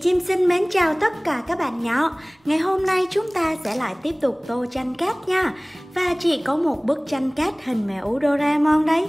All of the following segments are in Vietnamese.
chim xin mến chào tất cả các bạn nhỏ. Ngày hôm nay chúng ta sẽ lại tiếp tục tô tranh cát nha. Và chị có một bức tranh cát hình mèo Doraemon đây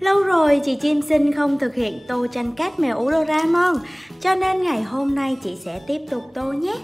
Lâu rồi chị chim xin không thực hiện tô tranh cát mèo Doraemon Cho nên ngày hôm nay chị sẽ tiếp tục tô nhé.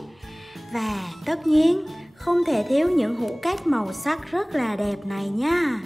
Và tất nhiên không thể thiếu những hũ cát màu sắc rất là đẹp này nha.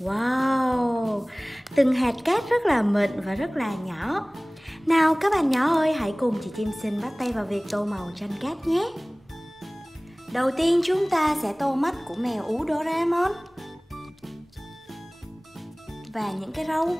Wow, từng hạt cát rất là mịn và rất là nhỏ nào các bạn nhỏ ơi, hãy cùng chị Chim xin bắt tay vào việc tô màu tranh cát nhé. Đầu tiên chúng ta sẽ tô mắt của mèo ú Doraemon và những cái râu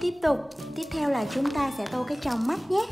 Tiếp tục, tiếp theo là chúng ta sẽ tô cái tròng mắt nhé.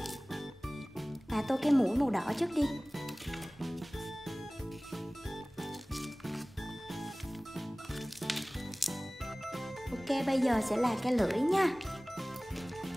Và tô cái mũi màu đỏ trước đi. Ok, bây giờ sẽ là cái lưỡi nha.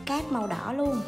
Cát màu đỏ luôn.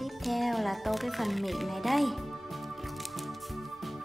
Tiếp theo là tô cái phần miệng này đây.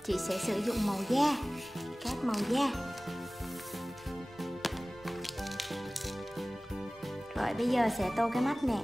Chị sẽ sử dụng màu da. Cát màu da. Bây giờ sẽ tô cái mắt nè.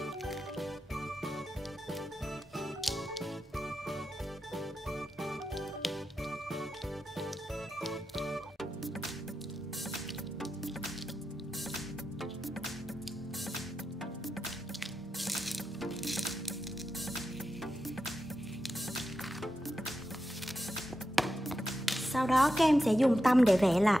Sau đó các em sẽ dùng tâm để vẽ lại.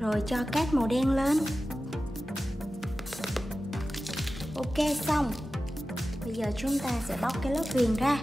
Rồi cho cát màu đen lên. Ok, xong. Bây giờ chúng ta sẽ bóc cái lớp viền ra.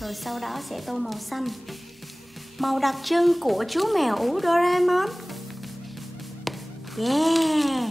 Rồi sau đó sẽ tô màu xanh. Màu đặc trưng của chú mèo ú Doraemon. Yeah.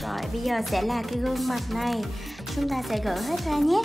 Rồi, bây giờ sẽ là cái gương mặt này. Chúng ta sẽ gỡ hết ra nhé.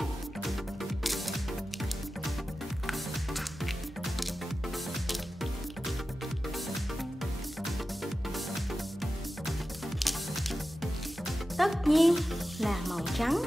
Tất nhiên là màu trắng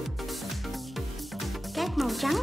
màu trắng.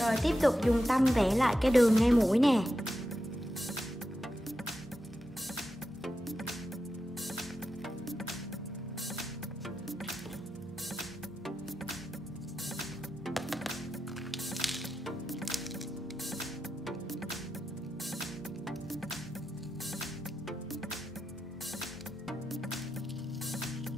Rồi tiếp tục dùng tăm vẽ lại cái đường ngay mũi nè.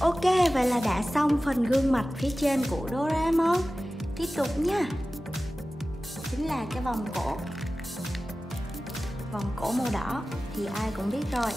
Ok, vậy là đã xong phần gương mặt phía trên của Doraemon. Tiếp tục nha. Chính là cái vòng cổ. Vòng cổ màu đỏ thì ai cũng biết rồi.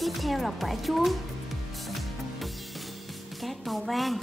Tiếp theo là quả chuông. Cát màu vàng.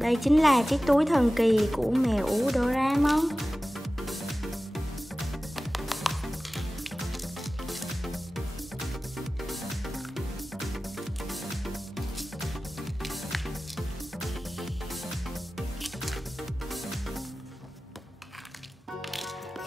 Đây chính là chiếc túi thần kỳ của mèo Doraemon.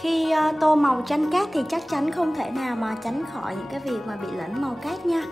Khi ờ, tô màu tranh cát thì chắc chắn không thể nào mà tránh khỏi những cái việc mà bị lẫn màu cát nha.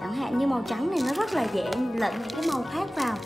Chẳng hạn như màu trắng này nó rất là dễ lẫn những cái màu khác vào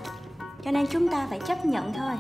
cho nên chúng ta phải chấp nhận thôi.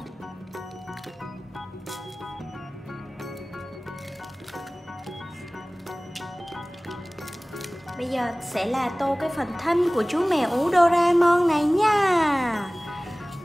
Bây giờ sẽ là tô cái phần thân của chú mèo ú Doraemon này nha.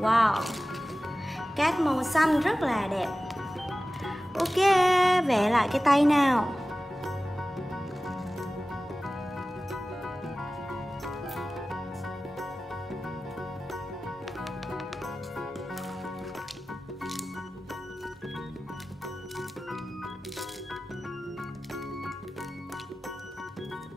Wow. Cát màu xanh rất là đẹp. Ok, vẽ lại cái tay nào.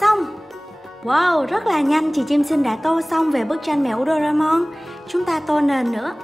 Xong. Wow, rất là nhanh. Chị Chim xinh đã tô xong về bức tranh mèo Doraemon. Chúng ta tô nền nữa.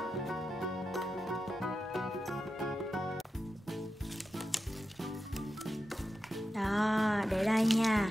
Đó, để đây nha.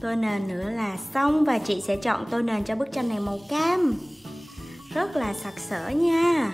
Tô nền nữa là xong Và chị sẽ chọn tô nền cho bức tranh này màu cam. Rất là sặc sỡ nha.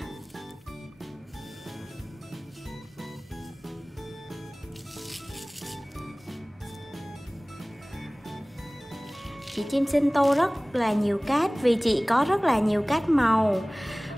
Chị chim sinh tô rất là nhiều cát vì chị có rất là nhiều cát màu.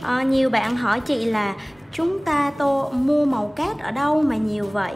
À, nhiều bạn hỏi chị là chúng ta tô mua màu cát ở đâu mà nhiều vậy?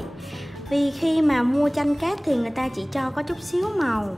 Vì khi mà mua chanh cát thì người ta chỉ cho có chút xíu màu.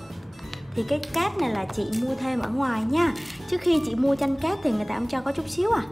Thì cái cát này là chị mua thêm ở ngoài nha. Trước khi chị mua chanh cát thì người ta cũng cho có chút xíu à.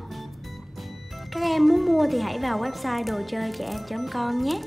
Các em muốn mua thì hãy vào website đồ chơi trẻ em com nhé.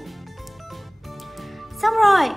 Xong rồi!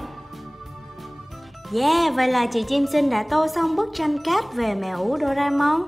Yeah, vậy là chị Chim Sinh đã tô xong bức tranh cát về mèo ú Doraemon.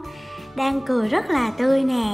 Đang cười rất là tươi nè.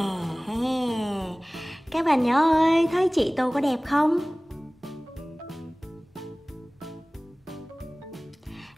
Các bạn nhỏ ơi, thấy chị tô có đẹp không?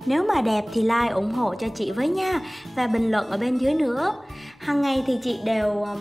Nếu mà đẹp thì like ủng hộ cho chị với nha. Và bình luận ở bên dưới nữa. Hằng ngày thì chị đều um,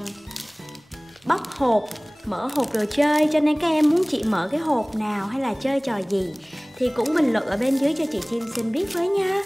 bóc hộp mở hộp đồ chơi cho nên các em muốn chị mở cái hộp nào hay là chơi trò gì thì cũng bình luận ở bên dưới cho chị Chim xin biết với nha.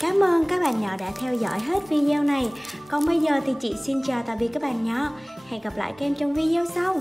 Cảm ơn các bạn nhỏ đã theo dõi hết video này. Còn bây giờ thì chị xin chào tạm biệt các bạn nhỏ. Hẹn gặp lại các em trong video sau.